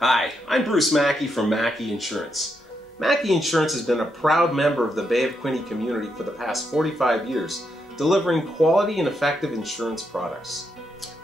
Hi, I'm Bruce Mackey from Mackey Insurance. Mackey Insurance has been a proud member of the Bay of Quinte community for the past 45 years, delivering quality and effective insurance products.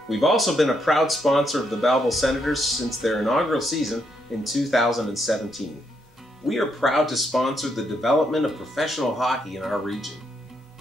We've also been a proud sponsor of the Belleville Senators since their inaugural season in 2017. We are proud to sponsor the development of professional hockey in our region.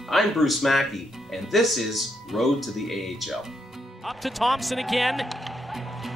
I'm Bruce Mackey, and this is Road to the AHL. Up to Thomson again.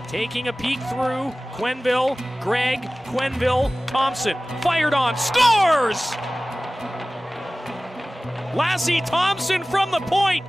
Taking a peek through. Quenneville, Greg, Quenneville, Thomson. Fired on. Scores! Lassi Thomson from the point.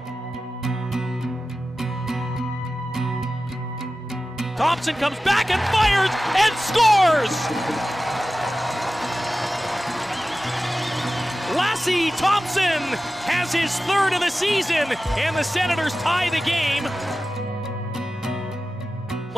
Thomson comes back and fires and scores! Lassi Thomson has his third of the season, and the Senators tie the game.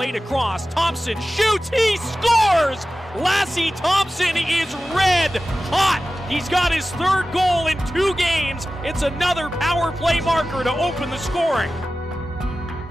Across, Thomson shoots, he scores! Lassi Thomson is red hot. He's got his third goal in two games. It's another power play marker to open the scoring.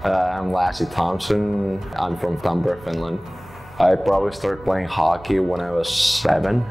Uh, I'm Lassi Thomson. I'm from Tampere, Finland. I probably started playing hockey when I was seven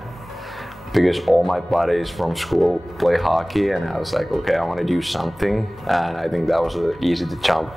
because all my buddies from school play hockey and I was like, okay, I want to do something. And I think that was easy to jump,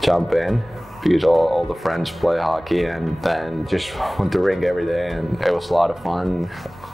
jump in because all, all the friends play hockey and then just went to rink every day and it was a lot of fun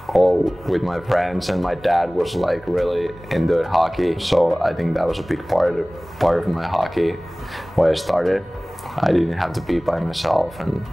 all with my friends and my dad was like really into hockey. So I think that was a big part of, part of my hockey why I started. I didn't have to be by myself and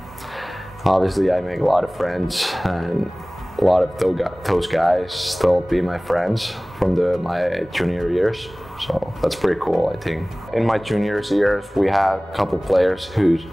obviously I make a lot of friends and a lot of those guys still be my friends from the my junior years. So that's pretty cool, I think. In my junior years, we had a couple players whose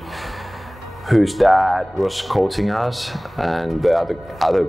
whose dad was coaching us, and the other other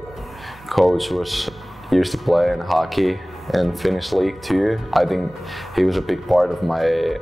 coach was used to play in hockey in Finnish league too. I think he was a big part of my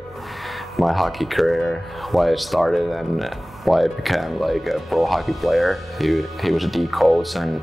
my hockey career, why I started and why I became like a pro hockey player. He he was a D coach and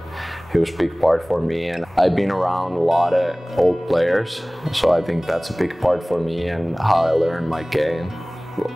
he was a big part for me and I've been around a lot of old players so I think that's a big part for me and how I learned my game.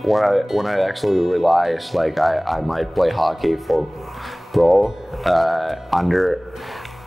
When I when I actually realized like I, I might play hockey for pro uh, under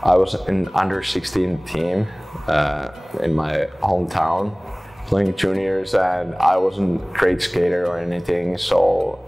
I was in under 16 team uh, in my hometown playing juniors and I wasn't a great skater or anything so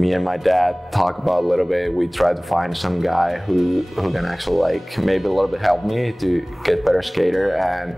me and my dad talk about a little bit we try to find some guy who who can actually like maybe a little bit help me to get better skater and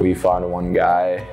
we found one guy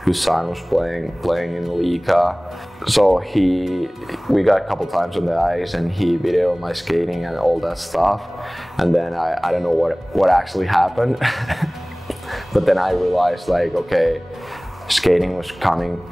whose son was playing playing in Liiga. So he we got a couple times on the ice and he videoed my skating and all that stuff. And then I, I don't know what what actually happened. but then I realized like okay, skating was coming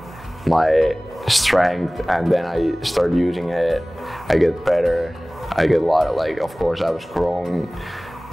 my strength and then I start using it. I get better. I get a lot of like, of course, I was growing,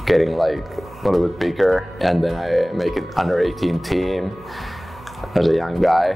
getting like a little bit bigger, and then I make it under 18 team as a young guy,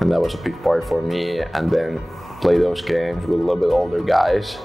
and that was a big part for me. And then play those games with a little bit older guys.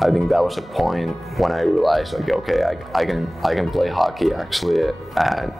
I think that was a point when I realized like, okay, I, I can I can play hockey actually and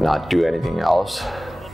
not do anything else.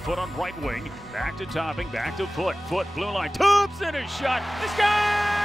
Foot on right wing, back to Topping, back to foot, foot, blue line, Thomson a shot, This guy!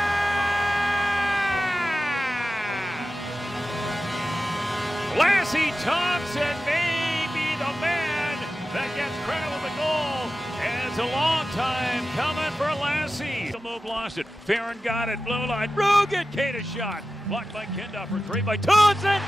Lassi Thomson may be the man that gets credit with the goal. And it's a long time coming for Lassi. The move lost it. Farron got it, blue line, Rugen, Kate a shot. Blocked by Kindop for three by Thomson.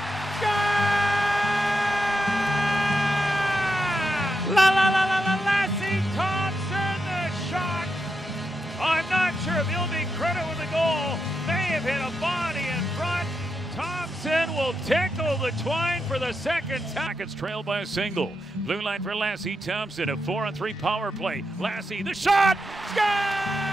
Second time. It's trailed by a single. Blue line for Lassi Thomson. A four on three power play. Lassi the shot. Sky!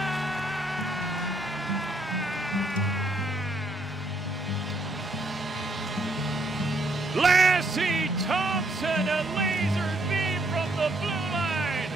Lassi Thomson, a laser beam from the blue line.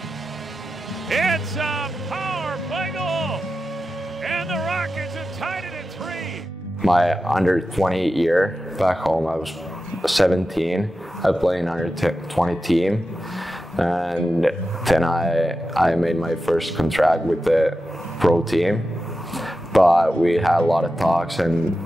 It's a power play goal. And the Rockets have tied it at three. My under 20 year back home, I was 17. I played in under 20 team. And then I, I made my first contract with the pro team. but we had a lot of talks, and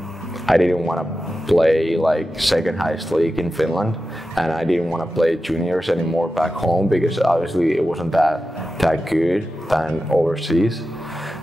I didn't want to play like second highest league in Finland, and I didn't want to play juniors anymore back home because obviously it wasn't that that good than overseas.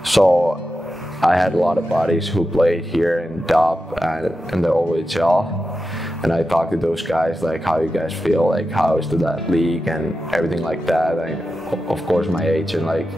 So I had a lot of buddies who played here in DOP and in the OHL. And I talked to those guys, like, how you guys feel, like, how is that league and everything like that. And of course, my agent, like,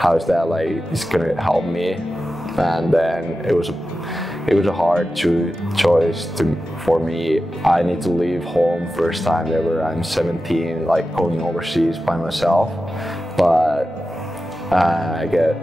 how is that, like, it's gonna help me. And then it was a, it was a hard cho- choice to, for me. I need to leave home first time ever. I'm 17, like, going overseas by myself. But uh, I get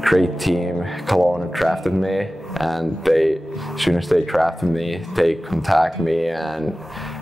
great team. Kelowna drafted me, and they, as soon as they drafted me, they contact me and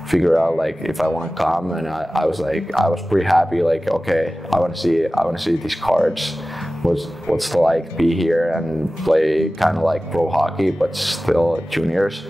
figure out like if I want to come. And I, I was like, I was pretty happy. Like, okay, I want to see, I want to see these cards. What's what's like be here and play kind of like pro hockey, but still juniors.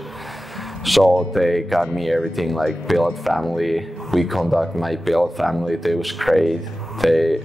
So they got me everything like Billet family. We conduct my Billet family. They was great. They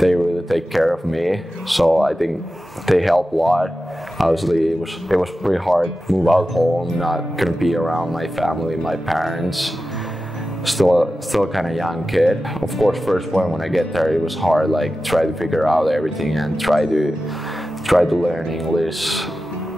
they really take care of me. So I think they help a lot. Obviously, it was it was pretty hard move out home, not gonna be around my family, my parents. Still, still kind of young kid. Of course, first point when I get there, it was hard. Like try to figure out everything and try to try to learn English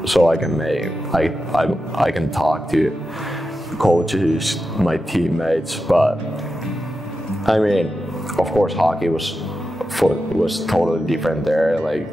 so I can make like I I can talk to coaches, my teammates. But I mean, of course, hockey was foot was totally different there. Like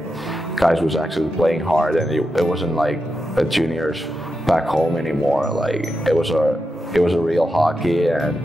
guys was actually playing hard, and it, it wasn't like the juniors back home anymore. Like it was a it was a real hockey, and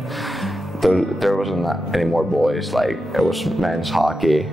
there, there wasn't any more boys. Like it was men's hockey.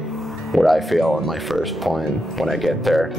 What I feel on my first point when I get there,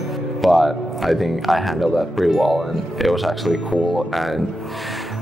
but I think I handled that pretty well, and it was actually cool. And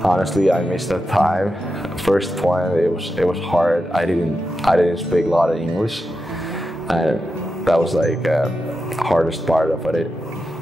honestly, I missed that time. First point, it was it was hard. I didn't I didn't speak a lot of English, and that was like uh, hardest part of it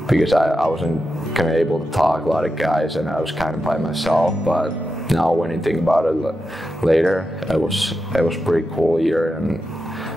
because I, I wasn't kind of able to talk a lot of guys and I was kind of by myself but now when you think about it later it was it was pretty cool year and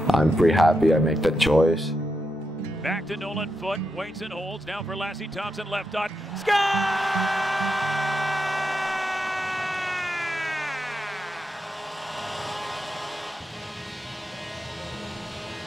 I'm pretty happy I made that choice. Back to Nolan Foot, waits and holds, now for Lassi Thomson, left dot, sky!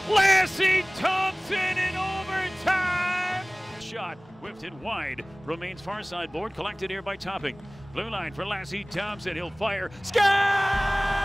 Lassi Thomson in overtime. Shot whipped it wide. Remains far side board. Collected here by Topping. Blue line for Lassi Thomson, He'll fire. Sky!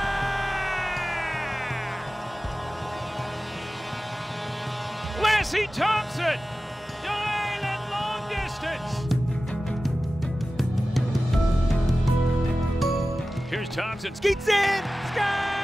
Lassi Thomson. Dial long distance. Here's Thomson. Skeets in. Sky!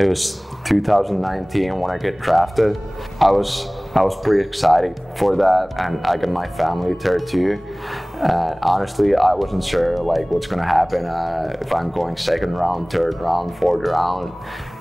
It was 2019 when I get drafted. I was I was pretty excited for that, and I got my family there too. And honestly, I wasn't sure like what's gonna happen uh, if I'm going second round, third round, fourth round,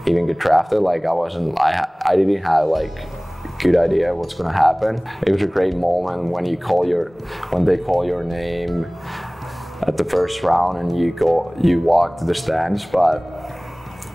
even get drafted. Like I wasn't, I I didn't have like good idea what's going to happen. It was a great moment when you call your when they call your name at the first round and you go you walk to the stands. But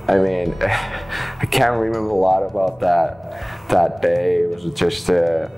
I mean, I can't remember a lot about that that day. It was just a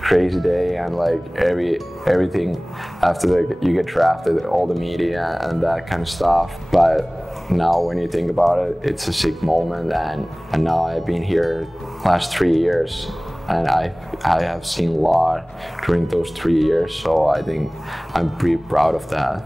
crazy day and like every everything after the, you get drafted, all the media and that kind of stuff. But now when you think about it, it's a sick moment and, and now I've been here last three years and I I have seen a lot during those three years. So I think I'm pretty proud of that.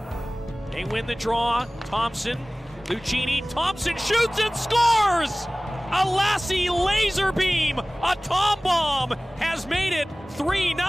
They win the draw. Thomson, Lucchini, Thomson shoots and scores. A Lassi laser beam, a Tom bomb has made it 3 0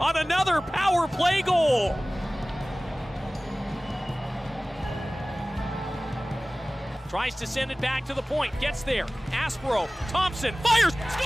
on another power play goal. Tries to send it back to the point, gets there. Aspro, Thomson, fires, scores!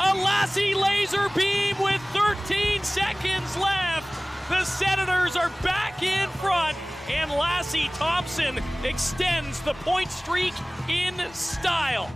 A Lassi laser beam with 13 seconds left. The Senators are back in front, and Lassi Thomson extends the point streak in style.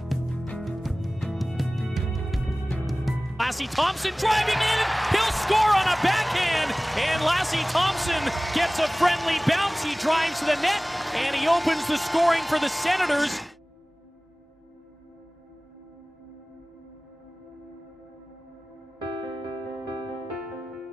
Lassi Thomson driving in. He'll score on a backhand. And Lassi Thomson gets a friendly bounce. He drives to the net and he opens the scoring for the Senators.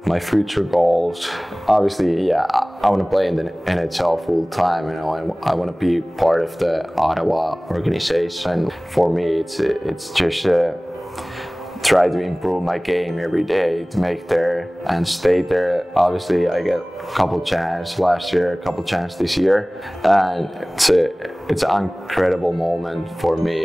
My future goals. Obviously yeah i, I want to play in the nhl full time you know i, I want to be part of the ottawa organization. For me it's it's just uh, try to improve my game every day to make there and stay there. Obviously i get a couple chance last year a couple chance this year and it's a it's an incredible moment for me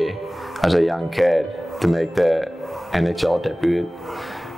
as a young kid to make the nhl debut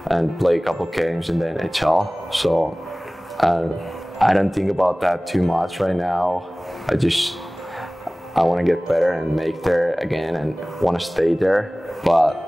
and play a couple games in the NHL. So uh, I don't think about that too much right now. I just I want to get better and make there again and want to stay there. But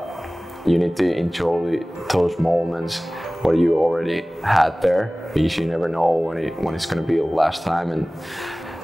you need to enjoy those moments what you already had there because you never know when it, when it's going to be the last time. And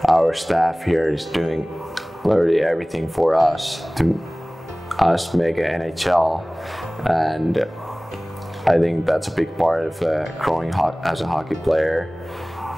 our staff here is doing literally everything for us to us make an NHL and I think that's a big part of uh, growing as a hockey player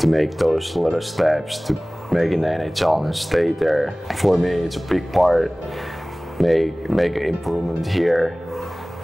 to make those little steps to make in the NHL and stay there. For me, it's a big part. Make make an improvement here,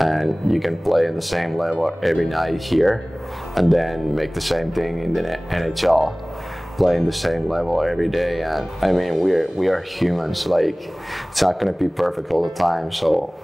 and you can play at the same level every night here, and then make the same thing in the NHL playing the same level every day and I mean we're we are humans like it's not going to be perfect all the time so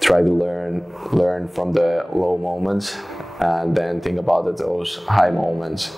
try to learn learn from the low moments and then think about those high moments.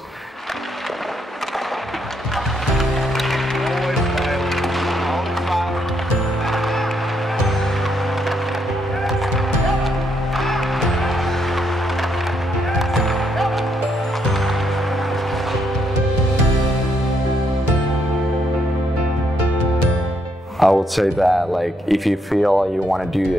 I would say that like if you feel you want to do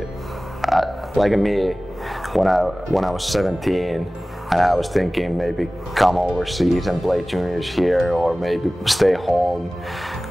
uh, like me, when I when I was 17, and I was thinking maybe come overseas and play juniors here, or maybe stay home,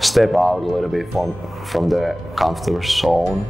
step out a little bit from from the comfortable zone,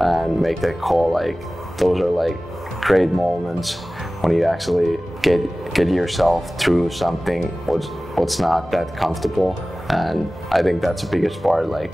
and make that call. Like those are like great moments when you actually get get yourself through something what's what's not that comfortable, and I think that's the biggest part. Like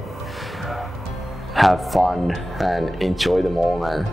have fun and enjoy the moment